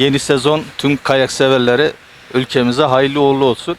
yeni sezon tüm kayak severlere ülkemize hayırlı uğurlu olsun.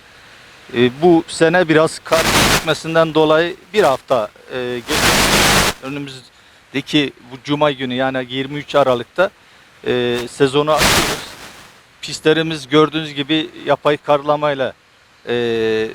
E, bu sene biraz kar gitmesinden dolayı bir hafta e, geç önümüzdeki bu cuma günü yani 23 Aralık'ta e, sezonu açıyoruz. Pistlerimiz gördüğünüz gibi yapay karlamayla e,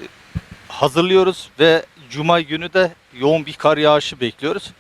hazırlıyoruz ve cuma günü de yoğun bir kar yağışı bekliyoruz.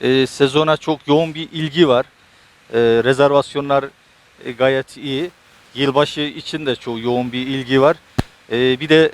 E, sezona çok yoğun bir ilgi var. E, rezervasyonlar e, gayet iyi. Yılbaşı için de çok yoğun bir ilgi var. E, bir de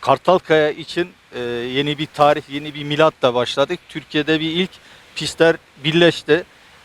Kartalkaya için e, yeni bir tarih, yeni bir milatla başladık. Türkiye'de bir ilk pistler birleşti.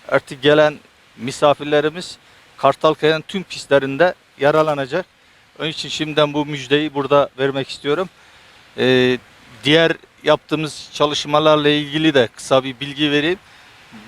Artık gelen misafirlerimiz Kartalkaya'nın tüm pistlerinde yaralanacak. Onun için şimdiden bu müjdeyi burada vermek istiyorum. Diğer yaptığımız çalışmalarla ilgili de kısa bir bilgi vereyim.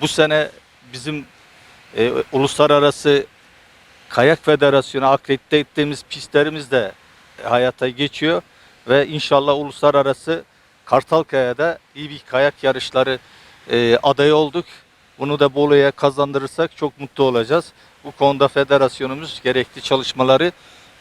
Bu sene bizim e, uluslararası Kayak Federasyonu akredite ettiğimiz pistlerimiz de hayata geçiyor ve inşallah uluslararası Kartalkaya'da iyi bir kayak yarışları e, adayı olduk. Bunu da Bolu'ya kazandırırsak çok mutlu olacağız. Bu konuda federasyonumuz gerekli çalışmaları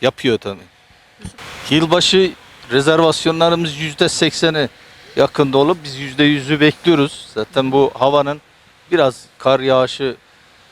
yapıyor tabii. Yılbaşı rezervasyonlarımız %80'i yakında olup biz %100'ü bekliyoruz. Zaten bu havanın biraz kar yağışı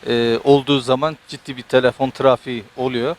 e, olduğu zaman ciddi bir telefon trafiği oluyor.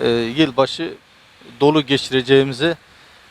E, yılbaşı dolu geçireceğimizi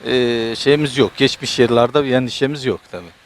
e, şeyimiz yok. Geçmiş yıllarda bir endişemiz yok tabii.